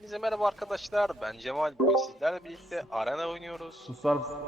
Hepinize merhaba arkadaşlar. Ben Cemal. Bugün sizlerle birlikte arena oynuyoruz. Susar mısın?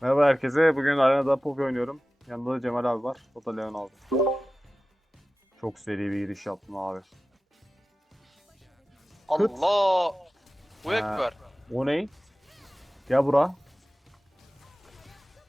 Merhaba herkese. Bugün arenada Poppy oynuyorum. Yanında da Cemal abi var. O da Leon aldı. Çok seri bir giriş yaptım abi. Allah! Bu ekber. O ne? Gel bura.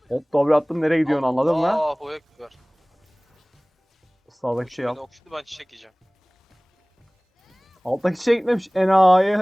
Hop W attım nereye gidiyorsun anladın mı? Allahu ekber. Sağdaki şey al. okşadı ben çiçek yiyeceğim. Alttaki şey gitmemiş. Enayi.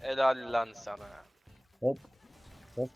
Helal lan sana. Hop. Hop.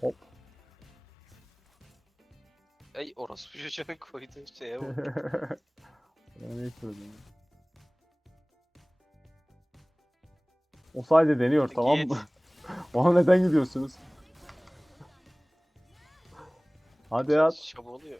Hop. Ey orospu çocuğunun koyduğu şeye bak. Ben ne söyledim ya? O sadece deniyor tamam mı? Git. Ona neden gidiyorsunuz? Hadi at. Çabalıyor.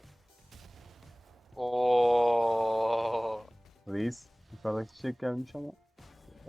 Oo. Reis. Yukarıdaki çiçek gelmiş ama.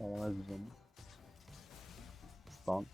Aman ezeceğim. Stun.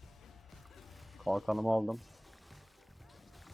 Kalkanımı aldım.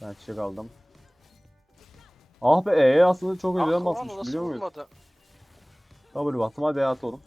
Ben çiçek aldım. Ah be E'ye aslında çok önceden Ah, basmış biliyor muyuz? W bastım hadi at oğlum.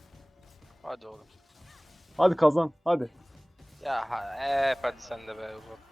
Hadi oğlum. Hadi kazan hadi. Ya ha, eee hadi sen de be uzatma.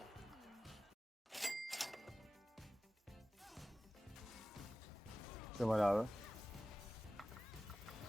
Cemal abi.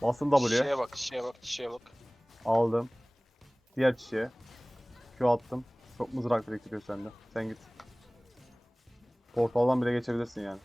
Bastım W'ye. Çiçeğe bak, çiçeğe bak, çiçeğe bak. Aldım. Diğer çiçeğe. Q attım. Çok mızrak biriktiriyor sende. Sen git. Portaldan bile geçebilirsin yani.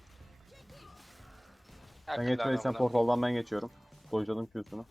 Sen Herkül geçmediysen portaldan ben geçiyorum. Dojladım Q'sunu.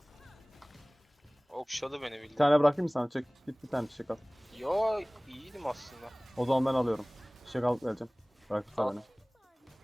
Okşadı beni Bir bildiğin. tane bırakayım mı sana? Çek. Git bir tane çiçek al. Yo iyiydim aslında. O zaman ben alıyorum. Çiçek alıp vereceğim. Bırak Al. beni.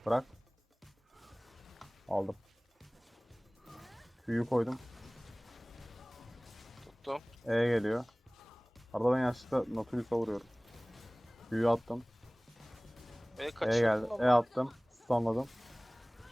Bırak. Aldım. Q'yu koydum. Tuttum. E geliyor. Arada ben yanlışlıkla Nautilus'a vuruyorum. Q'yu attım. E E kaçırdım geldi. ama. E attım. Stunladım.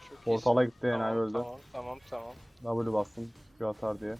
Çok Portala gitti enayi Tamam, öldü. Tamam tamam tamam. W bastım. Q atar diye.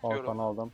Kalkan Diyorum. aldım.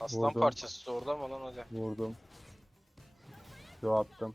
Aslan Vurdum. parçası orada ama lan hadi. Vurdum. Q attım.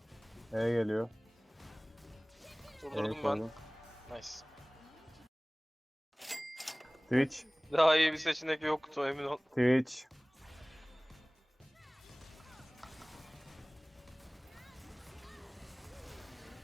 E geliyor. E Durdurdum ben. koydum. Nice. Twitch. Daha iyi bir seçenek yoktu emin ol. Twitch.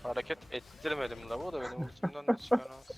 Hareket ettirmedim la bu da benim ultimden de çıkarmaz.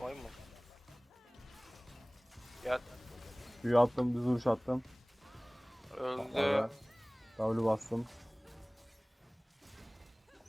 Vay mı? Gel. Q attım. Düz vuruş attım. Öldü. Evet. W bastım.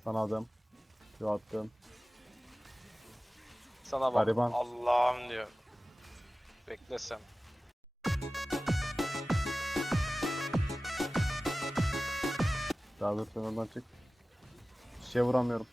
Sanadım. Q attım. Sana bak. Gariban. Allah'ım diyor. Beklesem. Daha dur sen oradan çık. Şişe vuramıyorum.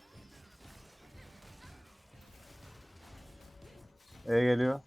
E geliyor.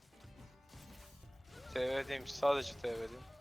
TV'deymiş. Sadece TV'deyim.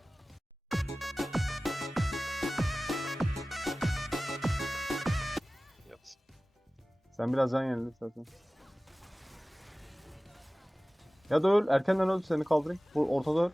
Sen biraz can yenile zaten. Ya da öl. Erkenden öl seni kaldırayım. Bu ortada öl.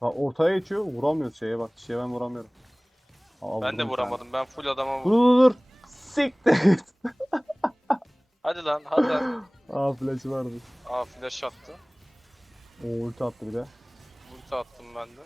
Bak ortaya geçiyor. Vuramıyoruz şeye bak. Şeye ben vuramıyorum. Aa, Ben de vurdum vuramadım. Ben full adama tane. Dur vurdum. dur dur. Siktir. Hadi lan hadi lan. Aa flash'ı vardı. Aa flash attı. O ulti attı bir de. Ulti attım ben de.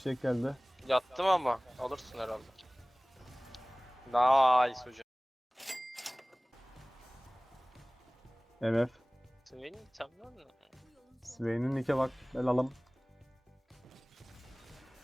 Çiçek geldi. Yattım ama alırsın herhalde. Nice hocam. MF. Senin tamam mı? Swain'in nike bak. Belalım.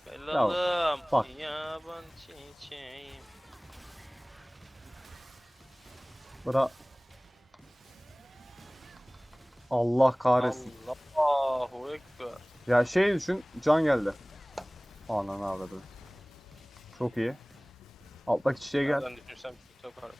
Belalım. bak. Yaban çiçeğim. Bıra. Allah kahretsin. Allahu Ekber. Ya şey düşün. Can geldi. Ananı avradı. Çok iyi. Alttaki çiçeğe gel. Nereden düşünsem yaparım.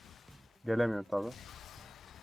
Gelemiyor tabi.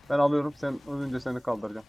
Ben alıyorum. Sen ölünce seni kaldıracağım.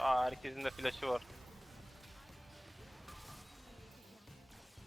Aa herkesin de flash'ı var.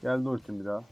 Geldi ultim bir daha.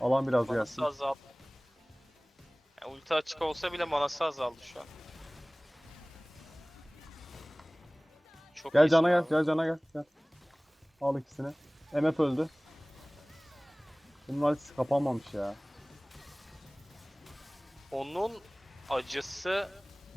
Alan biraz gelsin. Manası azalt. Yani ulti açık olsa bile manası azaldı şu an. Çok Gel cana gel, gel cana gel. gel. Al ikisini. MF öldü. Bunun ultisi kapanmamış ya. Onun acısı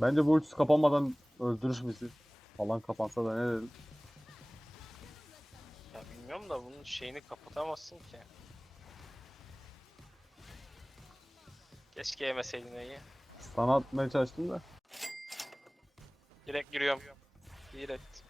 Bence bu ultisi kapanmadan öldürür bizi. Falan kapansa da ne dedim. ya bilmiyorum da bunun şeyini kapatamazsın ki. Keşke yemeseydin iyi. Sana atmaya çalıştım da. Direkt giriyorum. Direkt.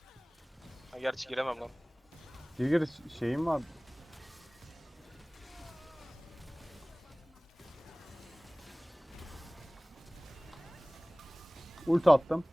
Ha, gerçi giremem lan. Gir gir şeyim var. Ulti attım.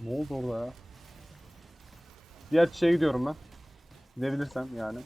Ne oldu orada ya? Diğer çiçeğe gidiyorum ben. Gidebilirsem yani.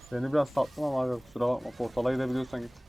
Seni biraz sattım ama abi kusura bakma. Portala gidebiliyorsan git.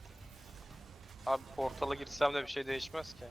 Abi portala girsem de bir şey değişmez ki.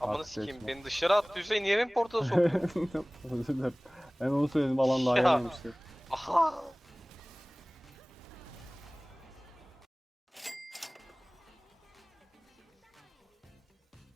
Artık sikeyim beni dışarı attı Hüseyin niye beni portala soktun? Özür dilerim. Ben onu söyledim alan daha gelmemişti. Aha!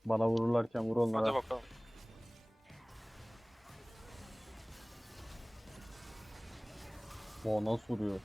Bana vururlarken vur onlara. Hadi bakalım. O nasıl vuruyor?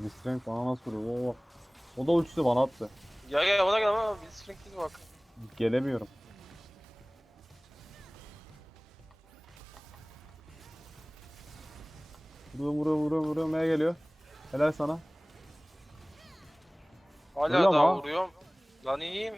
Blitzcrank bana nasıl vuruyor? Oo. O da ultisi bana attı. Ya gel ona gel ama biz sürekli bak. Gelemiyorum. Vuruyorum vuruyorum vuruyorum vuruyorum. Neye geliyor? Helal sana. Hala Vuruyor daha ama. vuruyorum. Lan iyiyim.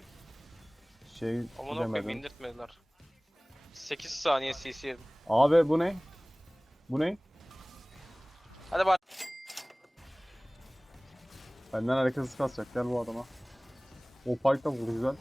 Şey Aman okuyayım bilemedim. indirtmediler. 8 saniye CC yedim. Abi bu ne? Bu ne? Hadi bak. Benden hareketsiz kasacak. Gel bu adama. O Pike da vurdu güzel.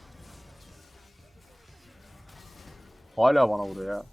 Hala bana vuruyor ya.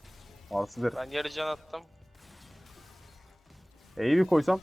Arsız herif. Ben yarı can attım. E'yi bir koysam.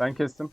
Ben kestim.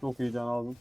Çok iyi can aldım.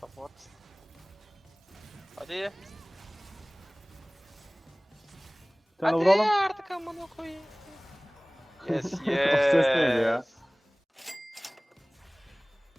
Kapat. Hadi. Tane Hadi vuralım. artık amına koyayım. Yes yes. ses neydi ya?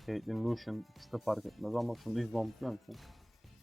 Caitlyn, Lucian ikisi de fark etmez ama şunu izbom tutuyor musun?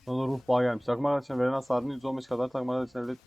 Sonra ruh bağı gelmiş. Takım arkadaşına verilen hasarın 115 kadar takım arkadaşına verilen...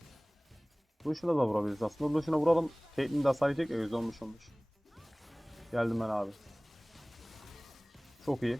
Lucian'a da vurabiliriz aslında. Lucian'a vuralım. Caitlyn de hasar yiyecek ya 115 olmuş. Geldim ben abi. Çok iyi.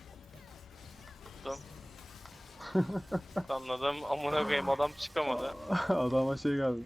Anladım. Amına koyayım adam çıkamadı. Adama şey geldi.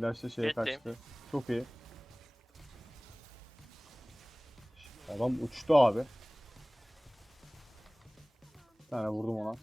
Flash'ta şeye Geçtim. kaçtı. Çok iyi. Adam uçtu abi. Bir tane vurdum ona.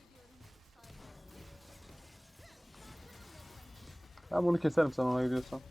Ben bunu keserim sen ona gidiyorsan.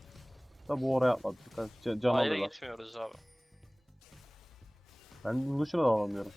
Da bu oraya atladı. Can, can Ayrı alıyorlar. gitmiyoruz abi. Ben duşuna da alamıyorum.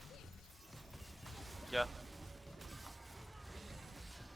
Gel.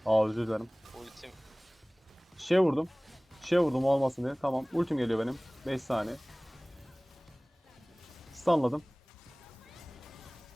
Aa özür dilerim. Ultim. Şey vurdum. Şey vurdum olmasın diye. Tamam. Ultim geliyor benim. 5 saniye. Stunladım.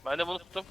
Ben de bunu tuttum.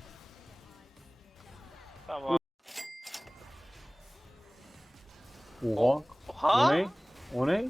Tamam. Oha. Oha! O ne? O ne?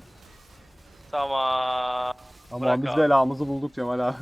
Tamam. Ama Bırak biz abi. belamızı bulduk Cemal abi.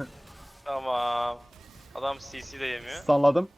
Tamam. Adam CC de yemiyor. Stunladım.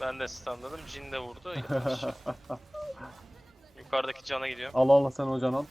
Ben de stunladım. Jin de vurdu. Yukarıdaki cana gidiyorum. Allah Allah sen hocan al.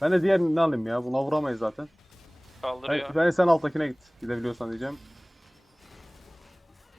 Ben de diğerini alayım ya. Buna vuramayız zaten. Kaldırıyor. Ben, ben sen alttakine git. Gidebiliyorsan diyeceğim.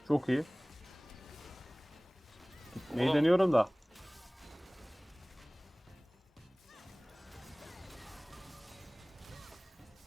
Çok iyi. Oğlum. deniyorum da.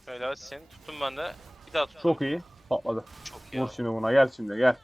Helal seni tuttum ben de. Bir daha tuttum. Çok iyi. Patladı. Çok iyi. Vur şimdi buna. Gel şimdi gel.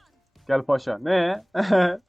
Gel paşa. Ne?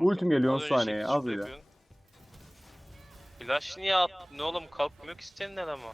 Ultim geliyor, Az 10 önce saniye, şekil az bile. Flash niye at? Ne oğlum kalkmıyor ki senin ama.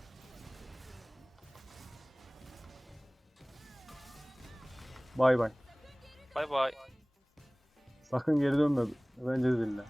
bay bay. Bay bay. Sakın geri dönme. Bence zille.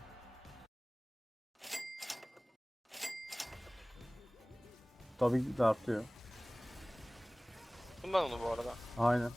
Tabii ki de artıyor. Ben onu bu arada. Aynen.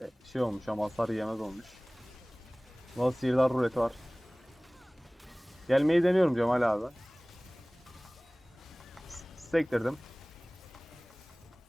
E, şey olmuş ama hasar yemez olmuş. Valla sihirler ruleti var. Gelmeyi deniyorum Cemal abi. Sektirdim.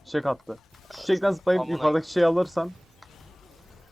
Çiçek attı. Çiçekten zıplayıp Amına- yukarıdaki şeyi alırsan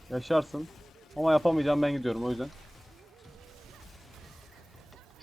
yaşarsın. Ama yapamayacağım ben gidiyorum o yüzden.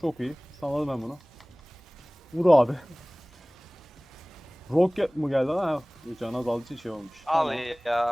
Çok iyi. Sanladım ben bunu. Vur abi. Rocket mu geldi lan? Can azaldığı için şey olmuş. Al ya.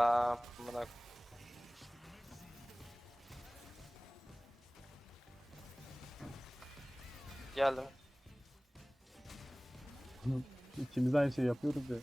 Amına Geldim. İkimiz aynı şeyi yapıyoruz ya.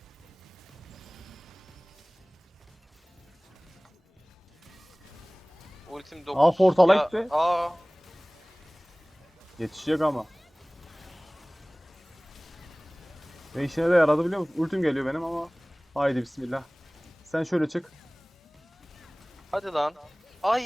Ultim 9. Aa, portala gitti. Aa. Yetişecek ama. Ve işine de yaradı biliyor musun? Ultim geliyor benim ama. Haydi bismillah. Sen şöyle çık. Hadi lan. Ay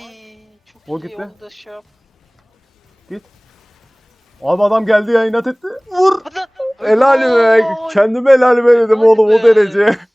çok O iyi gitti. oldu şey yap. Git. Abi adam geldi ya inat etti. Vur. Helal be. Kendime helal be dedim Hadi oğlum o be. derece.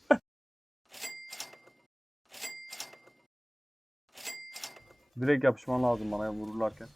Direkt yapışman lazım bana ya vururlarken.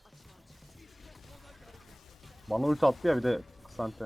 Bana ulti attı ya bir de Sante.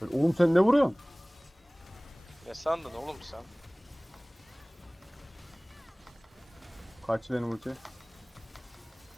Böyle, oğlum sen ne vuruyorsun? Ne sandın oğlum sen? Kaç benim ulti?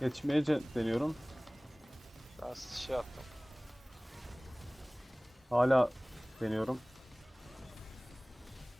Geçmeye ce- deniyorum. Ben şey attım. Hala deniyorum.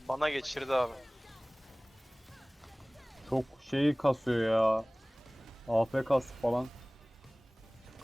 Bana geçirdi abi. Çok şeyi kasıyor ya. AP kas falan.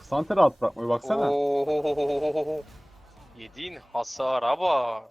Sante rahat bırakmıyor baksana. Oo. Yediğin hasara bak.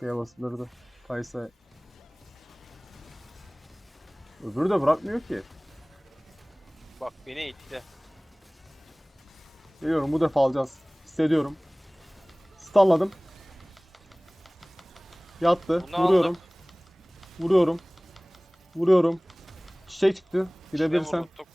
Şeye basılırdı. Kaysa. Öbürü de bırakmıyor ki. Bak beni itti. Geliyorum bu defa alacağız. Hissediyorum. Stunladım. Yattı. Bunu Vuruyorum. aldım. Vuruyorum. Vuruyorum. Çiçek çıktı. Gidebilirsen. vurdurttuk.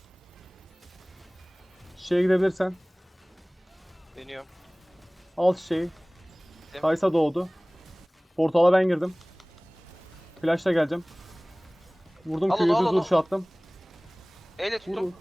Çiçeğe gidebilirsen. Deniyorum. Al çiçeği. Kaysa doğdu. Portala ben girdim. Flash'la geleceğim. Vurdum Al köyü onu, al düz onu. vuruşu attım. Elle Vur, tuttum.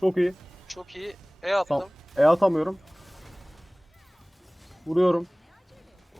Çok iyi. Çok iyi. E attım. E atamıyorum. Vuruyorum.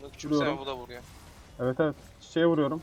Bunu küçümseme Vuruyorum. bu da vuruyor. Evet evet. Çiçeğe vuruyorum.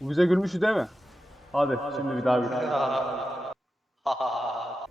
Bu bize gülmüştü değil mi? Hadi, şimdi bir daha bir.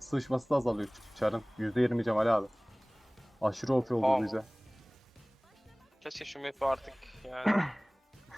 Sıçması da azalıyor çarın. %20 Cemal abi. Aşırı OP oldu Tamam. bize. Keşke şu map'i artık yani.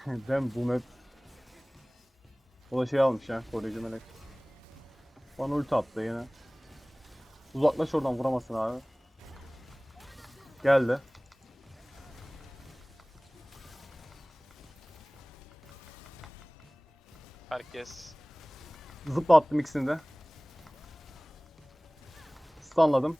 Mi bu map? O da şey almış ya, koruyucu melek. Bana ulti attı yine. Uzaklaş oradan vuramasın abi. Geldi. Herkes. Zıpla attım ikisini de. Stunladım.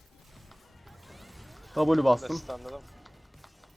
W bastım. Anladım.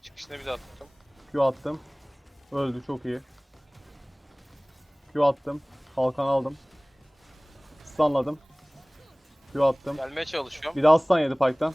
Çıkışına bir daha tuttum. Q attım. Öldü çok iyi. Q attım. Kalkan aldım. Stunladım. Q attım. Gelmeye çalışıyorum. Bir daha stun yedi Pike'tan.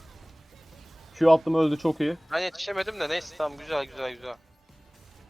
Q attım öldü çok iyi. Ben yetişemedim de neyse tamam güzel güzel güzel.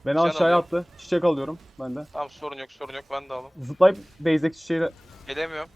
Beni Can aşağıya alıyorum. attı. Çiçek alıyorum ben de. Tamam sorun yok sorun yok ben de alım. Zıplayıp base'deki çiçeğiyle Gelemiyorum.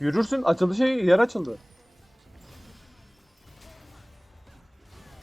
yürürsün. Açıldı şey yer açıldı.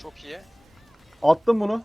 Çok iyi. Attım bunu.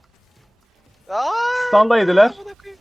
Aa! Stun da yediler. amına koyayım.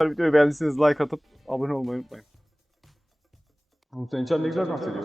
Videoyu beğendiyseniz like atıp abone olmayı unutmayın. Oğlum senin için ne güzel dans ediyor.